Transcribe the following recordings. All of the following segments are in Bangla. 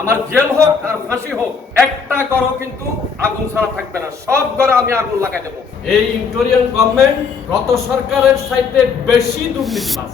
আমার জেল হোক আর ফাঁসি হোক একটা ঘরও কিন্তু আগুন ছাড়া থাকবে না। সব ঘরে আমি আগুন লাগাই দেবো। এই ইন্টোরিয়ান গভর্নমেন্ট গত সরকারের সাইতে বেশি দুর্নীতিবাজ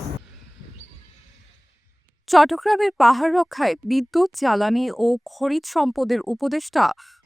চট্টগ্রামের পাহাড় রক্ষায় বিদ্যুৎ জ্বালানি ও খনিজ সম্পদের উপদেষ্টা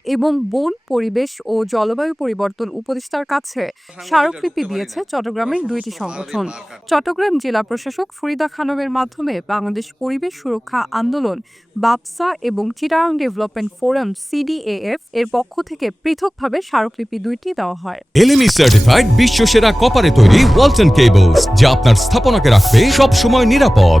এবং বন পরিবেশ ও জলবায়ু পরিবর্তন উপদেষ্টার কাছে স্মারকলিপি দিয়েছে চট্টগ্রামের দুইটি সংগঠন। চট্টগ্রাম জেলা প্রশাসক ফরিদা খানমের মাধ্যমে বাংলাদেশ পরিবেশ সুরক্ষা আন্দোলন বাপসা এবং চিটাং ডেভেলপমেন্ট ফোরাম সিডিএএফ এর পক্ষ থেকে পৃথকভাবে স্মারকলিপি দুইটি দেওয়া হয়। এলএমই সার্টিফাইড বিশ্ব সেরা কপারে তৈরি ওয়ালটন কেবলস যা আপনার স্থাপনাকে রাখবে সব সময় নিরাপদ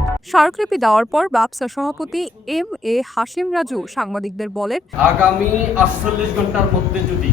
স্মারকলিপি দেওয়ার পর বাপসা সভাপতি এম এ হাসিম রাজু সাংবাদিকদের বলেন আগামী আটচল্লিশ ঘণ্টার মধ্যে যদি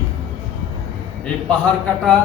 এই পাহাড় কাটা,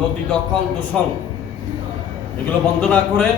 নদী দখল, দূষণ এগুলো বন্ধ না করে,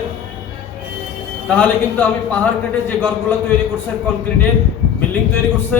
তাহলে কিন্তু আমি পাহাড় কেটে যে ঘরগুলো তৈরি করছে কনক্রিটের বিল্ডিং তৈরি করছে,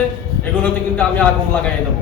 এগুলোতে কিন্তু আমি আগুন লাগাই দেবো।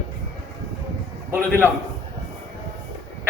বলে দিলাম,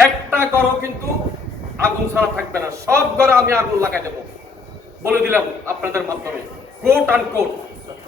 একটা ঘরও কিন্তু আগুন ছাড়া থাকবে না, সব ঘরে আমি আগুন লাগাই দেবো। বলে দিলাম আপনাদের মাধ্যমে কোট আন কোট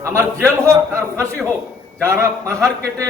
আমার জেল হোক আর ফাঁসি হোক যারা পাহাড় কেটে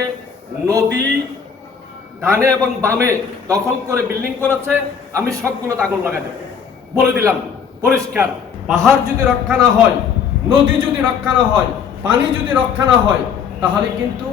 নদী ডানে এবং বামে দখল করে বিল্ডিং করেছে, আমি সবগুলোতে আগুন লাগাই দেবো। বলে দিলাম, পরিষ্কার। পাহাড় যদি রক্ষা না হয়, নদী যদি রক্ষা না হয়, পানি যদি রক্ষা না হয়, তাহলে কিন্তু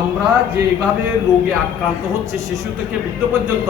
আমরা যেভাবে রোগে আক্রান্ত হচ্ছে, শিশু থেকে বৃদ্ধ পর্যন্ত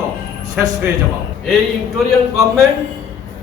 শেষ হয়ে যাব এই ইন্টোরিয়ান গভর্নমেন্ট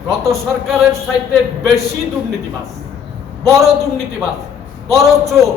গত সরকারের সাইতে বেশি দুর্নীতিবাস বড় দুর্নীতিবাস বড় চোর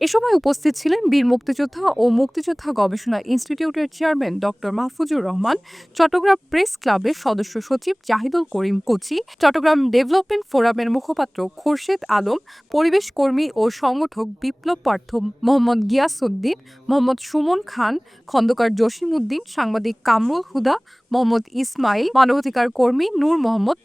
এ সময় উপস্থিত ছিলেন বীর মুক্তিযোদ্ধা ও মুক্তিযোদ্ধা গবেষণা ইনস্টিটিউটের chairman doctor Mahfuzur Rahman, Chittagong press ক্লাবের সদস্য সচিব জাহিদুল করিম কোচি, চট্টগ্রাম ডেভেলপমেন্ট ফোরামের মুখপাত্র খোরশেদ আলম, পরিবেশ কর্মী ও সংগঠক বিপ্লব পার্থ মোহাম্মদ গিয়াসউদ্দিন, মোহাম্মদ সুমন খান, খন্দকার জসিমউদ্দিন সাংবাদিক কামরুল হুদা, মোহাম্মদ ইসমাইল, মানবাধিকার কর্মী নূর মোহাম্মদ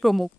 প্রমুখ।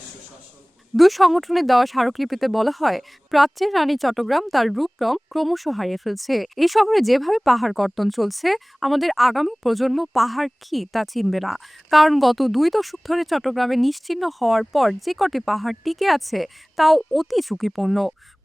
বিশ্ব দুই সংগঠনের দেওয়া স্মারকলিপিতে বলা হয়, প্রাচ্যের রানী চট্টগ্রাম তার রূপ রং ক্রমশ হারিয়ে ফেলছে। এই শহরে যেভাবে পাহাড় কর্তন চলছে, আমাদের আগামী প্রজন্ম পাহাড় কি তা চিনবে না। কারণ গত দুই দশক ধরে চট্টগ্রামে নিশ্চিহ্ন হওয়ার পর যে কটি পাহাড় টিকে আছে, তাও অতি ঝুঁকিপূর্ণ।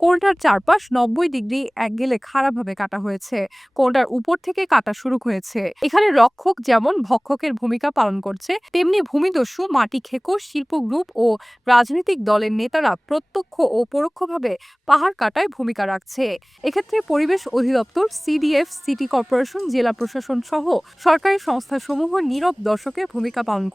কোনটার চারপাশ নব্বই ডিগ্রি এক গেলে খারাপভাবে কাটা হয়েছে, কোনটার উপর থেকে কাটা শুরু হয়েছে। এখানে রক্ষক যেমন ভক্ষকের ভূমিকা পালন করছে, তেমনি ভূমিদস্যু, মাটি খেকো শিল্প গ্রুপ ও রাজনৈতিক দলের নেতারা প্রত্যক্ষ ও পরোক্ষভাবে পাহাড় কাটায় ভূমিকা রাখছে। এক্ষেত্রে পরিবেশ অধিদপ্তর, সিডিএফ, সিটি কর্পোরেশন, জেলা প্রশাসন সহ সরকারি সংস্থাসমূহ নীরব দর্শকের ভূমিকা পালন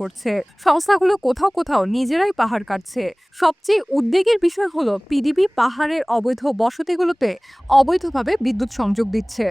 করছে। সংস্থাগুলো কোথাও কোথাও নিজেরাই পাহাড় কাটছে। সবচেয়ে উদ্বেগের বিষয় হলো পিডিবি পাহাড়ের অবৈধ বসতিগুলোতে অবৈধভাবে বিদ্যুৎ সংযোগ দিচ্ছে।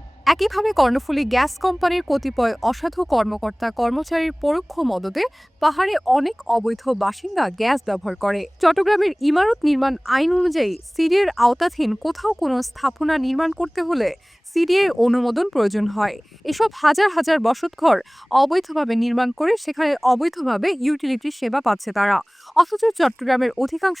একইভাবে কর্ণফুলী গ্যাস কোম্পানির কতিপয় অসাধু কর্মকর্তা কর্মচারীর পরোক্ষ মদতে পাহাড়ে অনেক অবৈধ বাসিন্দা গ্যাস ব্যবহার করে। চট্টগ্রামের ইমারত নির্মাণ আইন অনুযায়ী সিডিএর আওতাধীন কোথাও কোনো স্থাপনা নির্মাণ করতে হলে সিডিএর অনুমোদন প্রয়োজন হয়। এসব হাজার হাজার বসতঘর অবৈধভাবে নির্মাণ করে সেখানে অবৈধভাবে ইউটিলিটি সেবা পাচ্ছে তারা। অথচ চট্টগ্রামের অধিকাংশ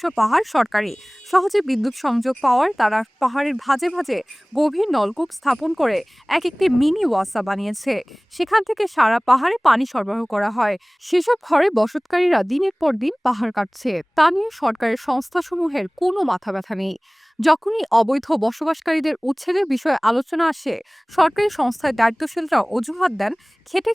পাহাড় সরকারি। সহজে বিদ্যুৎ সংযোগ পাওয়ার তারা পাহাড়ের ভাজে ভাজে গভীর নলকূপ স্থাপন করে এক একটি মিনি ওয়াসা বানিয়েছে। সেখান থেকে সারা পাহাড়ে পানি সরবরাহ করা হয়। সেসব ঘরে বসতকারীরা দিনের পর দিন পাহাড় কাটছে। তা নিয়ে সরকারের সংস্থাসমূহের কোনো মাথা ব্যথা নেই। যখনই অবৈধ বসবাসকারীদের উচ্ছেদের বিষয়ে আলোচনা আসে, সরকারি সংস্থায় দায়িত্বশীলরা অজুহাত দেন, খেটে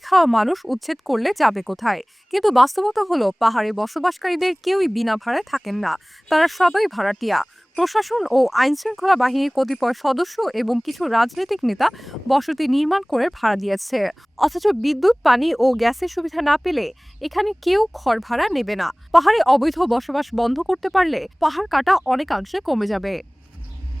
খাওয়া মানুষ উচ্ছেদ করলে যাবে কোথায়? কিন্তু বাস্তবতা হলো, পাহাড়ে বসবাসকারীদের কেউই বিনা ভাড়ায় থাকেন না। তারা সবাই ভাড়াটিয়া। প্রশাসন ও আইনশৃঙ্খলা বাহিনীর কতিপয় সদস্য এবং কিছু রাজনৈতিক নেতা বসতি নির্মাণ করে ভাড়া দিয়েছে। অথচ বিদ্যুৎ, পানি ও গ্যাসের সুবিধা না পেলে এখানে কেউ খড় ভাড়া নেবে না। পাহাড়ে অবৈধ বসবাস বন্ধ করতে পারলে পাহাড় কাটা অনেকাংশে কমে যাবে।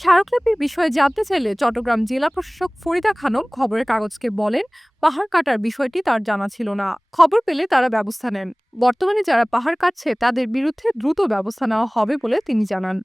স্মারকলিপির বিষয়ে জানতে চাইলে চট্টগ্রাম জেলা প্রশাসক ফরিদা খানম খবরের কাগজকে বলেন, পাহাড় কাটার বিষয়টি তার জানা ছিল না। খবর পেলে তারা ব্যবস্থা নেন। বর্তমানে যারা পাহাড় কাটছে, তাদের বিরুদ্ধে দ্রুত ব্যবস্থা নেওয়া হবে বলে তিনি জানান।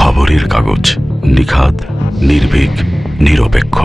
খবরের কাগজ নিখাত নির্ভীক, নিরপেক্ষ।